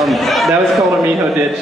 Um, that was called a Miho ditch.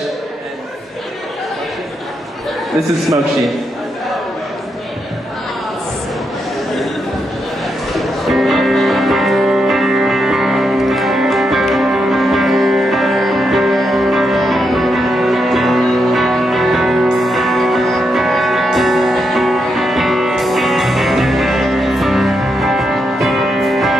This is Smoke.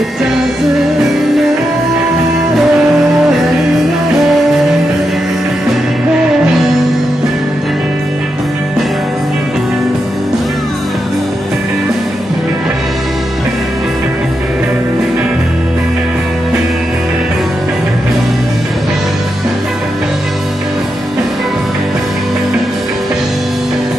It doesn't